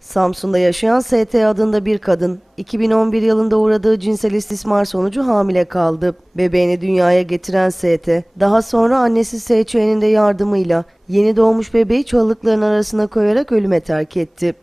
Samsun'da yaşayan ST adında bir kadın 2011 yılında uğradığı cinsel istismar sonucu hamile kaldı. Bebeğini dünyaya getiren ST daha sonra annesi SÇ'nin de yardımıyla yeni doğmuş bebeği çalılıkların arasına koyarak ölüme terk etti.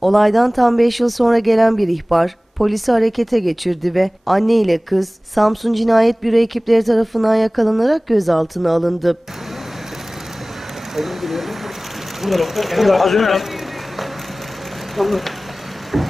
Olaydan tam 5 yıl sonra gelen bir ihbar polisi harekete geçirdi ve anne ile kız Samsun Cinayet Büro ekipleri tarafından yakalanarak gözaltına alındı.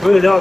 Böyle devam.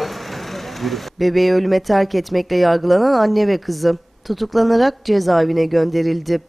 Bebeği ölüme terk etmekle yargılanan anne ve kızı tutuklanarak cezaevine gönderildi.